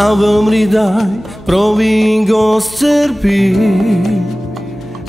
avem ridaj provingo serpi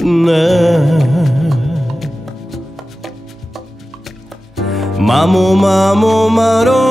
ne Mamo, mamo, maro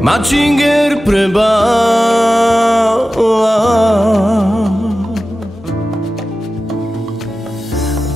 Macinger prebala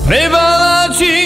Prebala ci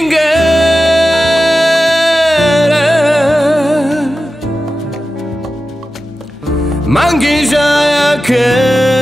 já é cara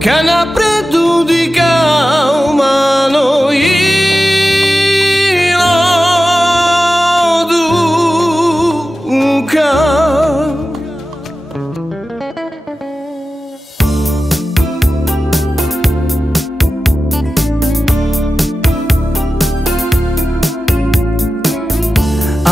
Que na pretendo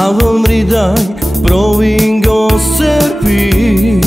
Avem ridai, provingo serpi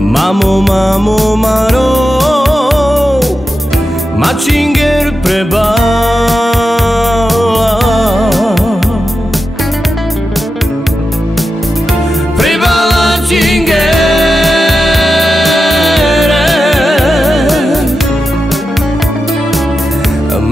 Mamo, mamo, maro Macinger preba Preba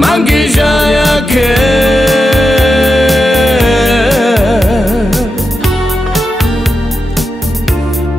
mangisha yake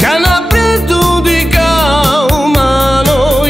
Kana pretudika umano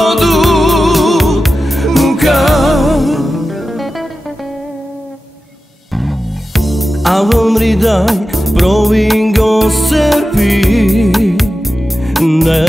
iodu muka. Avon A provin go serpi Ne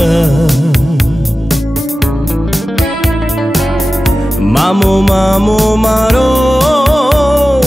Mamo, mamo, maro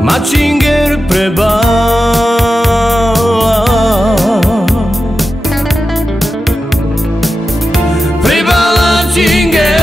Machinger prebala Prebala cingere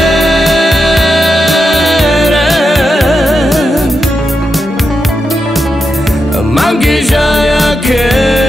Mangi già che